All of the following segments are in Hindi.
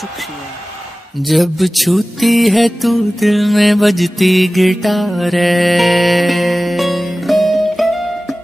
शुक्रिया। जब छूती है तू, दिल में बजती गिटार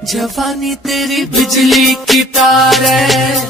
जवानी तेरी बिजली की तार है।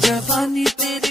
जवानी तेरी